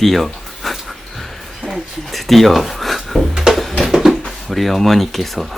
드디어. 드디어. 우리 어머니께서.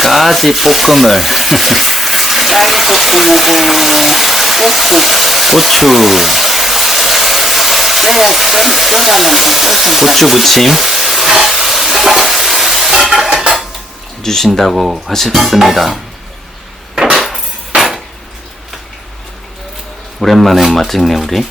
까지 볶음을. 쌀이 볶음하고 고추. 고추 쪄야만 고추 무침. 해주신다고 하셨습니다. 오랜만에 엄마 찍네 우리.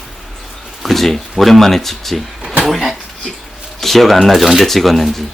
그지? 오랜만에 찍지. 몰라. 찍- 기억 안 나지 언제 찍었는지.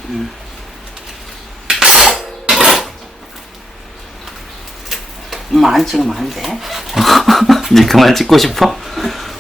엄마 안 찍으면 안 돼. 이제 그만 찍고 싶어?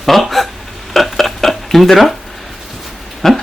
어? 힘들어? 어?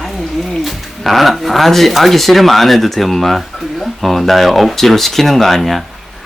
아니. 안, 하지, 하기 싫으면 안 해도 돼, 엄마. 그래요? 어, 나 억지로 시키는 거 아니야.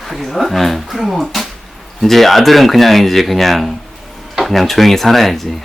그래요? 예. 이제 아들은 그냥 이제 그냥, 그냥 조용히 살아야지.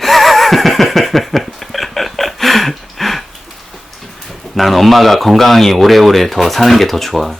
난 엄마가 건강히 오래오래 더 사는 게 더 좋아.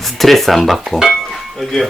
스트레스 안 받고. 여기요.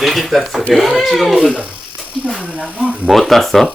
네개 땄어. 내가 하나 찍어 먹으려고. 이거 먹으려고? 뭐 땄어?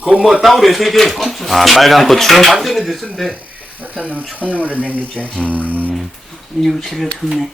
그거 뭐 따오래 세 개. 아, 빨간 고추? 만드는데 쓴대. 어떤 놈 좋은 놈으로 남겨줘야지. 음, 이웃을 돕네.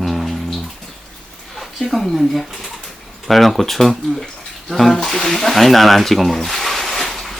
음, 찍어 먹는데. 빨간 고추? 하나 찍어 먹어? 아니, 난 안 찍어 먹어.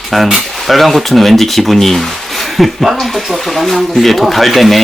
난 빨간 고추는 왠지 기분이 빨간 고추가 더 맛난 거 이게 더 달다며.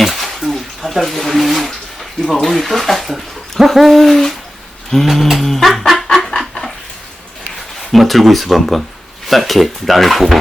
응, 바닥으로는 이거 오늘 또 땄어. 음. 엄마 들고 있어봐 한번. 딱해 나를 보고.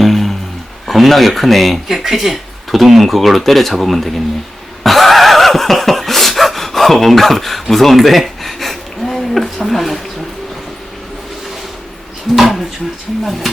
음, 겁나게 크네. 이게 크지? 도둑놈 그걸로 때려 잡으면 되겠네. 어, 뭔가 무서운데? 아유, 참말로 줘. 참말로 줘, 참말로 줘.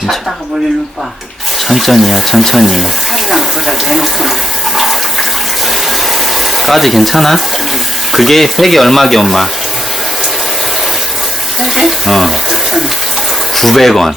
찾다가 버리는 오빠 천천히야 천천히. 살이랑 끓여도 해놓고 까지 괜찮아? 그게 세개 얼마게 엄마? 어, 괜찮아 900원.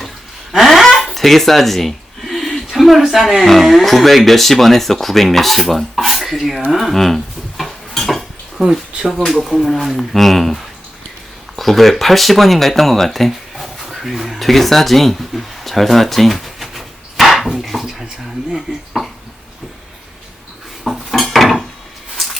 아? 되게 싸지? 참말로 싸네 어, 900 몇십 원 했어. 900 몇십 원. 그래요? 응, 그 적은 거 보면 한 응. 980원인가 했던 것 같아. 그래요 되게 싸지? 잘 사왔지? 근데 잘 사왔네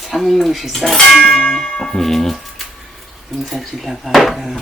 사먹는 것이 싸지 예. 농사 질러봐 이거 에이구.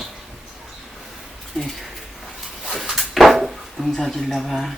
농사 질러봐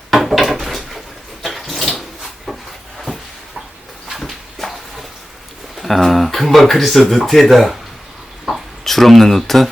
아, 금방 그리스 노트에다 줄 없는 노트?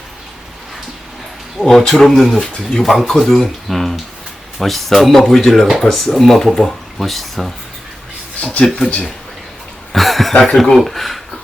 어, 줄 없는 노트. 이거 많거든. 응. 멋있어. 엄마 보여주려고 봤어. 엄마 봐봐. 멋있어. 진짜 예쁘지? 나 그리고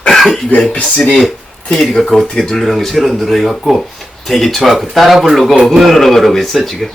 이거 mp3 테일이가 그 어떻게 누르는 거 새로 누르해갖고 되게 좋아하고 따라 부르고 흥얼흥얼하고 있어 지금.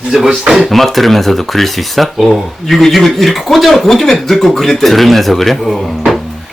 진짜 멋있지? 음악 들으면서도 그릴 수 있어? 어. 이거 이거 이렇게 꽂아놓고 오줌에 넣고 그랬대. 들으면서 그래? 어.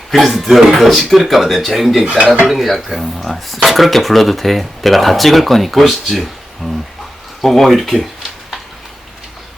그래서 너, 너 시끄럽까봐 내가 조용조용히 따라 부르는 거 약간. 아, 시끄럽게 불러도 돼. 내가 다 찍을 거니까. 멋있지? 어, 뭐 이렇게.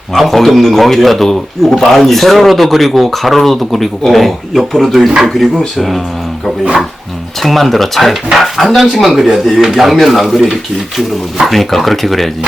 어, 아무것도 거기- 없는 거기다도 요거 많이 있어. 세로로도 그리고 가로로도 그리고 그래. 어, 옆으로도 이렇게 그리고 세로. 음. 그러니까 뭐. 음, 책 만들어 책. 한, 한 장씩만 그려야 돼. 이거 양면은 안 그려 이렇게 이쪽으로만 그려. 그러니까 그렇게 그려야지.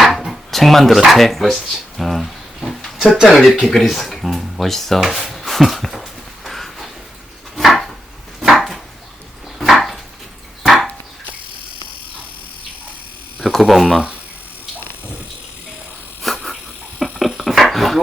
책 만들어 책. 멋있지? 어, 첫 장을 이렇게 그렸어. 음, 멋있어. 그거 봐 엄마.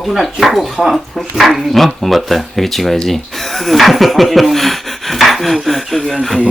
여기나 찍고 가 보시지 어? 어 맞다. 여기 찍어야지. 가지는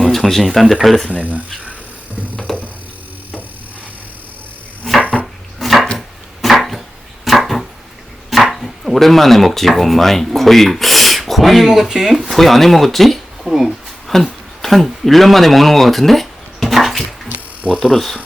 어, 정신이 딴 데 팔렸어 내가. 오랜만에 먹지 이거 엄마. 거의 거의 많이 먹었지? 거의 안 해 먹었지? 그럼 한, 한 1년 만에 먹는 것 같은데? 뭐가 떨어졌어.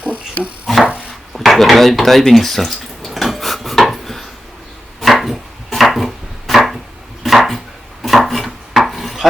고추 고추가 다이, 다이빙 했어.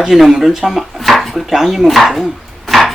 가지나물은 참 그렇게 안 해먹죠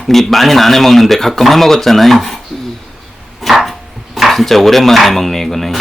이게 많이는 안 해 먹는데 가끔 해 먹었잖아. 진짜 오랜만에 먹네 이거는.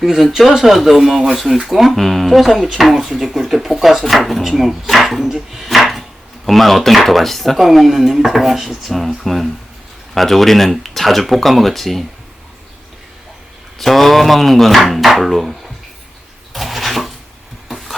여기서 쪄서도 먹을 수 있고 음. 쪄서 무쳐 먹을 수도 있고 이렇게 볶아서도 무쳐 먹을 수 있는지 엄마는 어떤 게 더 맛있어? 볶아 먹는 놈이 더 맛있어. 어, 그러면 맞아 우리는 자주 볶아 먹었지. 쪄 먹는 거는 별로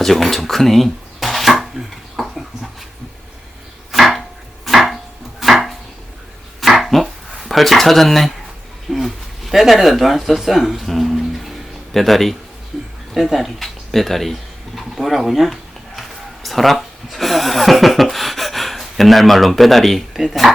가지가 엄청 크네. 어? 팔찌 찾았네. 빼다리다 놨었어. 음, 빼다리, 빼다리. 빼다리. 뭐라고냐? 서랍? 서랍이라고. 옛날 말로는 빼다리. 빼다리.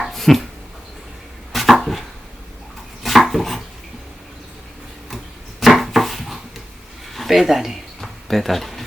빼다리. 빼다리.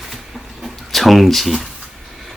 정지.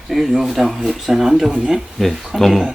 여기 여기다 있어는 안 되겠네. 예, 큰일이야. 너무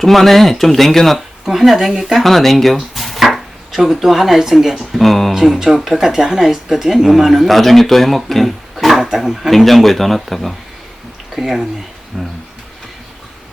좀만 해. 좀 남겨놔. 그럼 하나 댕길까? 하나 남겨. 저기 또 하나 있은 게 어. 지금 저 백화태 하나 있거든. 음, 요만한. 나중에 또 해먹게. 응. 그래 갖다 그럼 하나. 냉장고에 넣어놨다가. 그래야겠네. 음.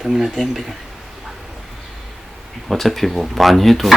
너무나 댐비가. 어차피 뭐 많이 해도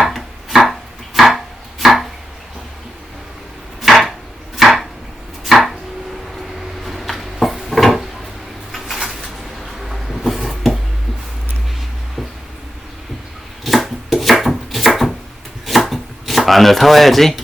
마늘 사와야지.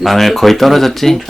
마늘 거의 떨어졌지?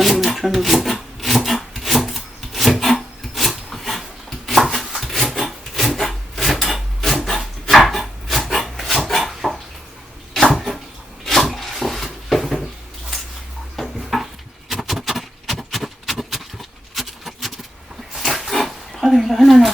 파도 하나.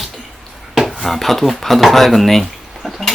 아 파도 파도 사야겠네. 파도 하나.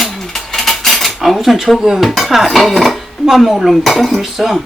아 우선 저거 파 여기 뽑아 먹으려면 조금 있어.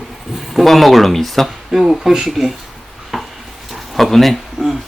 뽑아 먹을 놈이 있어? 요거 거시기. 화분에? 응.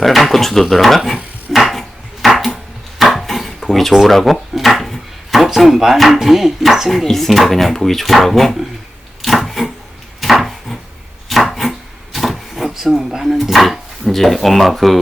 빨간 고추도 들어가? 보기 좋으라고? 없으면 많은데 있은 게. 있으니까 그냥 보기 좋으라고? 없으면 많은데. 이제 엄마 그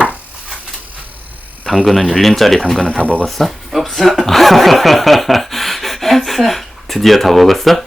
당근은 1년짜리 당근은 다 먹었어? 없어. 없어. 드디어 다 먹었어? 없어.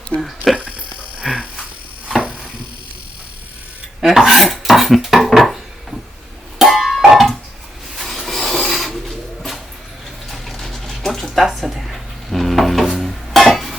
고추 땄어 내가. 음,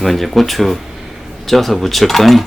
이거 이제 고추 쪄서 무칠 거니?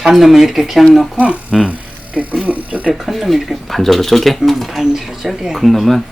잔 놈은 이렇게 그냥 넣고 응, 이렇게 끄- 쪼개 큰 놈은 이렇게 반절로 쪼개? 음, 반지로 쪼개. 큰 놈은?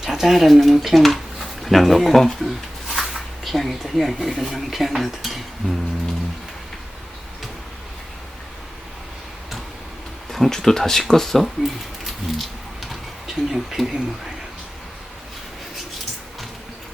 자잘한 놈은 그냥 그냥. 넣고? 응. 그냥 해도 돼. 이런 놈은 그냥 넣어도 돼. 상추도 다 씻었어? 저녁 비벼 먹어요.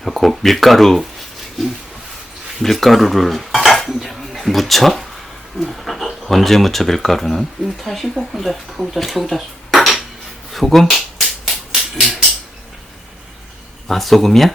그리고 밀가루 밀가루를 묻혀? 언제 묻혀 밀가루는? 이거 다 이제 거기다 저기다 소금? 맛소금이야?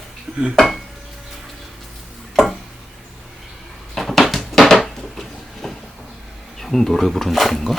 형 노래 부르는 소린가?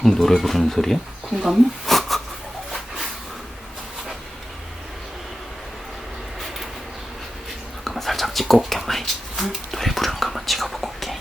형 노래 부르는 소리야? 콩감만 잠깐만 살짝 찍고 올게 엄마 노래 부르는 거 한번 찍어보고 올게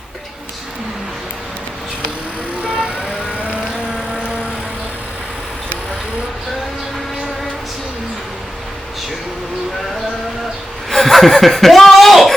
오!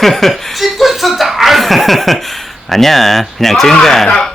찍고 있었다. 아, 아니야 그냥 찍은 거야 나-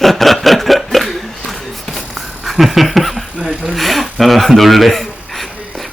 어 놀래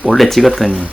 몰래 찍었더니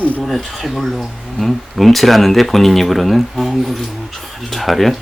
성 노래 잘 불러. 응? 움찔하는데 본인 입으로는 안 그래요. 잘 잘해?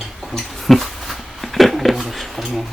노래 잘 먹어.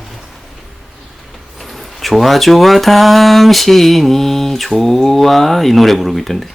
좋아 좋아 당신이 좋아 이 노래 부르고 있던데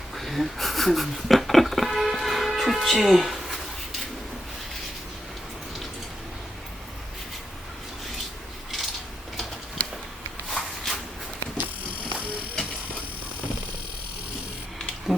좋지.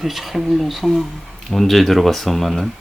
노래 잘 불러 성아 언제 들어봤어 엄마는?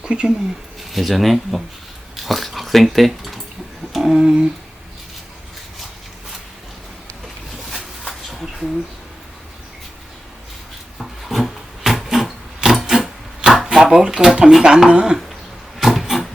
뭐 예전에? 어, 학, 학생 때? 음. 잘해 나 먹을 것 같으면 입에 안 넣어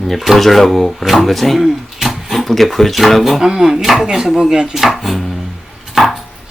이제 보여주려고 그러는 거지? 응. 예쁘게 보여주려고? 어머 이쁘게 해서 먹여야지 음,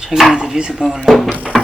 자기네들 이서 먹으려고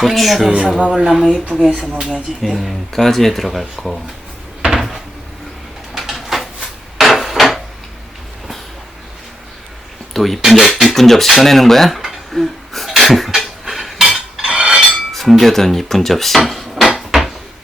네, 자기네들이서 고추, 먹으려면 이쁘게 해서 먹여야지 예, 까지에 들어갈 거. 또 이쁜 접 이쁜 접시 꺼내는 거야? 숨겨둔 이쁜 접시.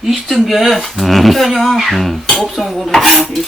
있은 게 음. 전혀 음. 없으면 모르지만 있은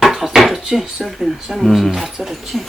게다 썰었지? 썰기는 썰는 것은 음. 다 썰었지?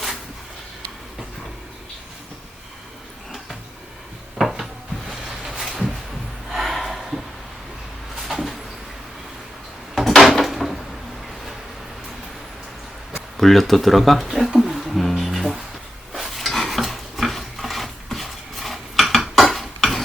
물엿 또 들어가? 조금만 더 음. 줘.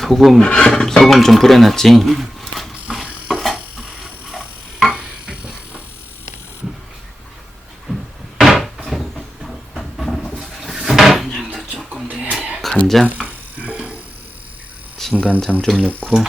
소금 소금 좀 뿌려놨지. 간장도 조금 더 해야 간장, 진간장 좀 넣고.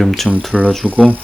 기름 좀 둘러주고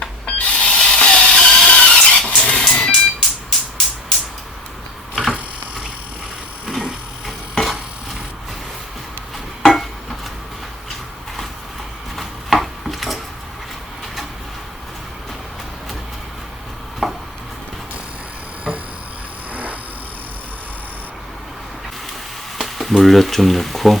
물엿 좀 넣고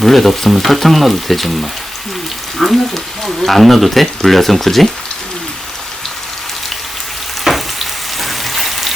물엿 없으면 설탕 넣어도 되지 엄마 안 넣어도 돼. 안 넣어도 돼? 물엿은 굳이?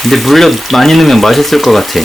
근데 물엿 많이 넣으면 맛있을 것 같아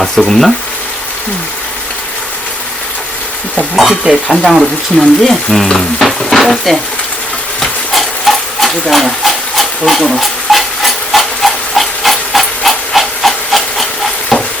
맛소금 나? 이따 무칠 때 간장으로 무치는지 음. 썰때 여기다가 골고루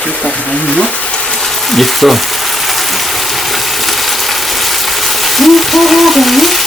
여기까지가 있나? 있어. 무토가 됐어요.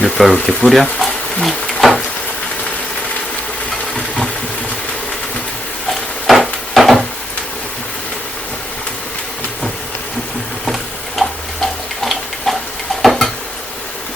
밀가루 이렇게 뿌려?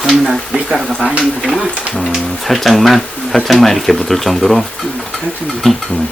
그러면 밀가루가 많이 묻으면 어, 살짝만, 살짝만 이렇게 묻을 정도로. 음, 살짝 응, 응.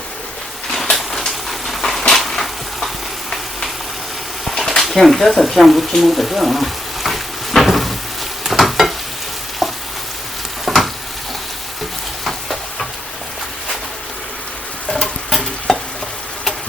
그냥 쪄서 그냥 무치 먹어도 돼.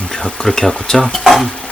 이렇게 하- 그렇게 하고 쪄? 내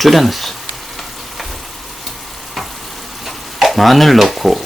줄여놨어. 마늘 넣고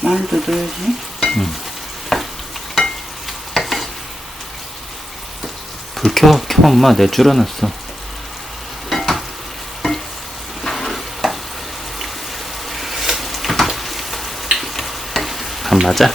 마늘도 넣어야지. 불 켜, 켜, 엄마. 내 줄여놨어. 간 맞아?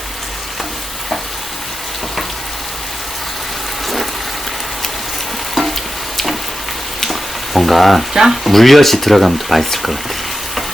뭔가 자, 물엿이 들어가면 더 맛있을 것 같아.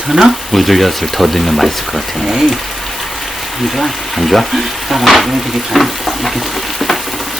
더 넣어? 물엿을 더 넣으면 맛있을 것 같아. 에이, 안 좋아. 안 좋아?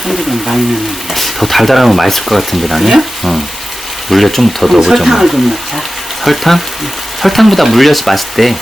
이렇게 많이 넣는데. 더 달달하면 맛있을 것 같은데 나는. 그래요? 어. 물엿 좀 더 그럼 넣어보자. 뭐. 설탕을 좀 넣자. 설탕? 설탕보다 물엿이 맛있대.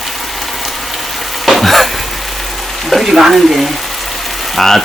물이 많은데. 아,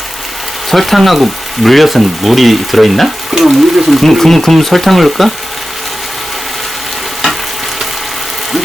설탕하고 물엿은 물이 들어있나? 그럼 이것은 그럼, 그럼, 그럼 설탕을 넣을까?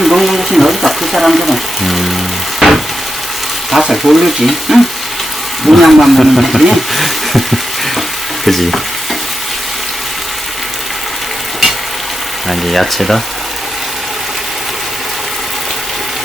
먹는 것이 어디다 그 사람들은 음. 맛을 모르지. 응? 먹는 거지. 그지. 아, 이제 야채다.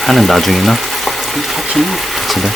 하는 나중에 나? 같이 넣어. 같이 다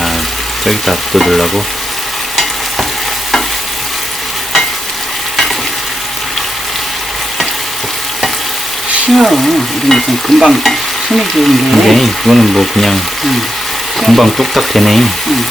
아, 저기다 또 넣으려고. 쉬워. 이런 것은 금방 게. 이게, 이거는 뭐 그냥 응. 금방 뚝딱 되네. 응.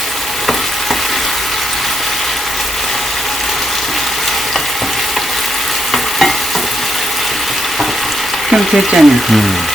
그럼 됐잖아. 음.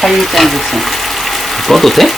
달리장 됐어. 꺼도 돼?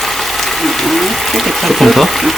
응, 이렇게 더 조금 더? 응.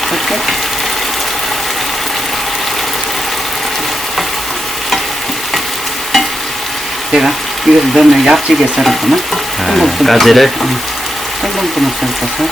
내가 이거 넣으면 약지게 썰었구나. 아, 가지를? 똥똥똥 썰어서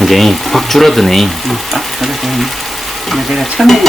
이게 확 줄어드네. 응, 딱 근데 내가 처음에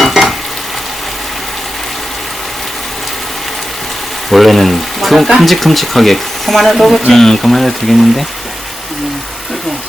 원래는 큼, 그만할까? 큼직큼직하게. 그만해도 오겠지? 음, 그만해도 되겠는데? 응, 끓여야지.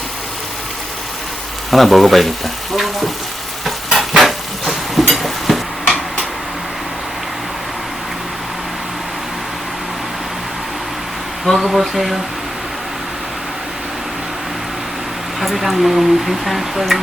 하나 먹어봐야겠다. 먹어봐. 먹어보세요. 밥이랑 먹으면 괜찮을 거예요.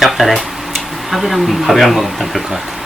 짭짤해. 밥이랑 먹으면. 음, 밥이랑 먹으면 딱될것 같아.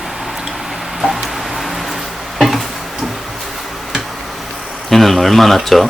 얘는 얼마 났죠?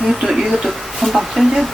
이것도, 이것도 금방 썰죠?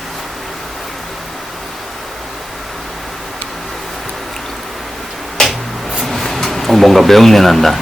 어, 뭔가 매운 내 난다.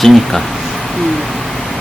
찌니까. 응.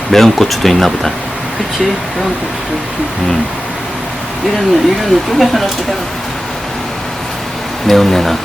매운 고추도 있나 보다. 그치. 매운 고추도 있지. 음, 이런, 이런 쪼개서 넣었어, 내가. 매운 내 나.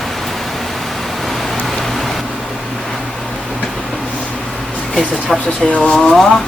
그래서 잡수세요.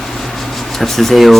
잡수세요.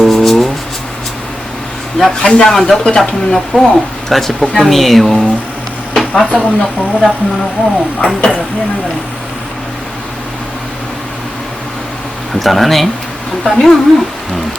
야, 간장은 넣고 잡으면 넣고, 까지 볶음이에요. 맛소금 넣고, 그거 잡으면 넣고, 마음대로 해는 거야. 간단하네. 간단해요. 음,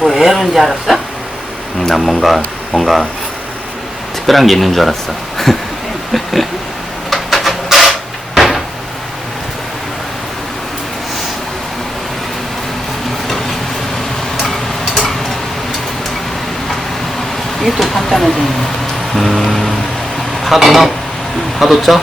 뭐줄 알았어? 음, 난 뭔가, 뭔가 특별한 게 있는 줄 알았어. 이것도 간단하지. 음, 파도 넣어? 파도 쪄?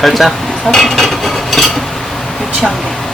살짝? 살짝. 유치한 게.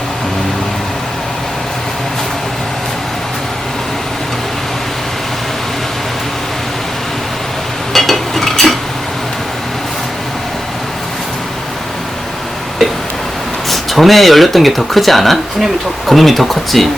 전에 열렸던 게 더 크지 않아? 그놈이 더 커. 그놈이 더 컸지?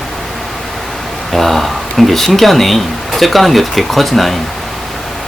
야, 그런 게 신기하네. 쬐 까는 게 어떻게 커지나.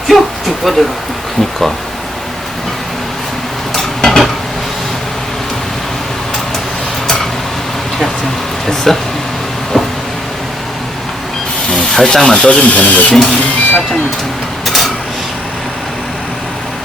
쭉쭉 뻗어가. 그니까. 됐어. 됐어? 음, 살짝만 떠주면 되는 거지? 살짝만. 더.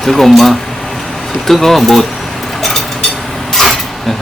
뜨거, 엄마. 속 뜨거, 뭐. 것이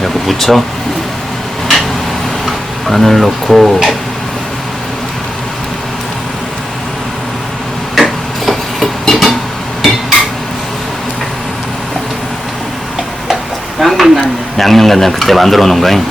이거 묻혀? 마늘 넣고 양념 간장. 양념간장 그때 만들어 놓은 거잉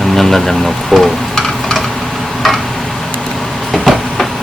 양념간장 넣고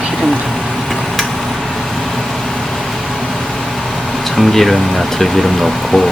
기름. 참기름이나 들기름 넣고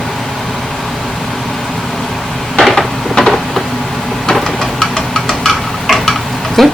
끝?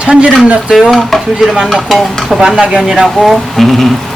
참기름 넣었어요. 들기름 안 넣고 더 만나견이라고.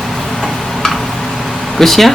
끝이야?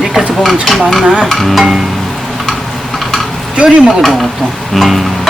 이렇게 해서 먹으면 참 많나. 음, 쪼리 먹어도 또. 음.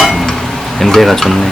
음, 냄새가 좋네.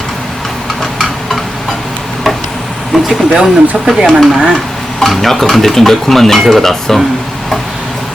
조금 매운 놈 섞어줘야 맞나. 음, 아까 근데 좀 매콤한 냄새가 났어. 음.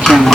그냥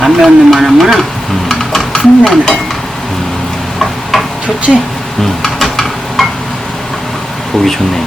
안 매운 놈만 하면은 음, 흉내나. 좋지? 음. 보기 좋네.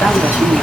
짠거 신기해.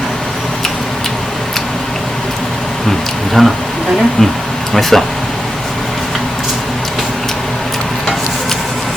음, 괜찮아. 괜찮아? 음, 맛있어.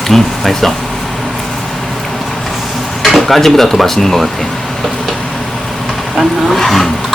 음, 맛있어. 까지보다 더 맛있는 것 같아. 맞나? 음.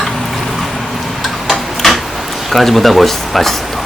까지보다 멋있, 맛있어. 더.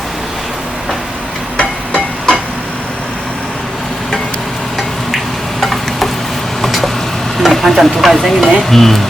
음, 반찬 두 가지 생기네. 음.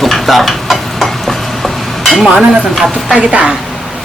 뚝딱. 엄마 하는 것은 다 뚝딱이다.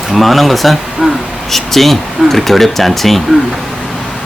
엄마 하는 것은 응, 쉽지? 응. 그렇게 어렵지 않지? 응.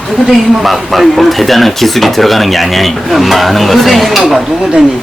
누구든 힘먹어. 막, 막, 뭐 대단한 기술이 들어가는 게 아니야. 엄마 하는 누구든 것은. 힘먹어. 누구든지.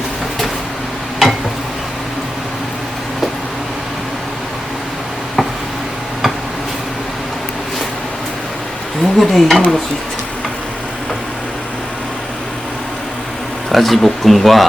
누구든 힘먹을 수 있어. 까지 볶음과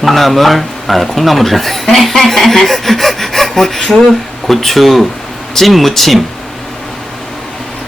콩나물, 아니, 콩나물이라네. 고추, 고추 찜 무침.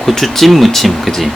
고추 찜 무침, 그지?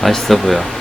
맛있어 보여.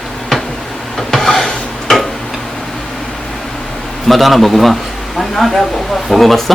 엄마도 하나 먹어봐. 맞나? 내가 먹어봤어. 먹어봤어?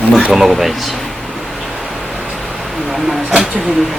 한 번 더 먹어봐야지. 엄마는 삼촌들이 해.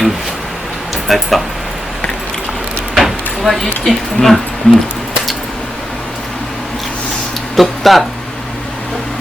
음, 맛있다. 두 가지 있지? 음, 엄마. 음. 뚝딱.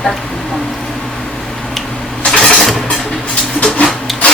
딱.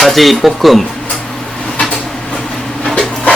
가지 볶음.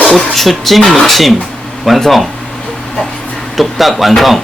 고추찜 무침. 완성. 뚝딱 완성.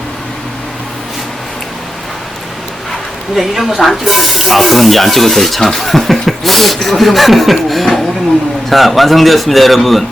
근데 이런 것은 안 찍어. 아, 그건 이제 안 찍어도 되지, 참. 거, 먹는 거. 자, 완성되었습니다, 여러분.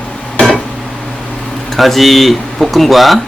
가지 볶음과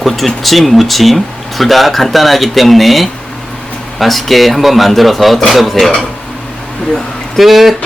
고추찜 무침. 둘 다 간단하기 때문에 맛있게 한번 만들어서 드셔보세요. 그래요. 끝!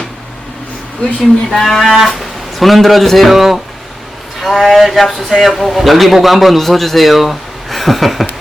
끝입니다. 손 흔들어 주세요. 잘 잡수세요, 보고. 여기 보고 한번 웃어 주세요.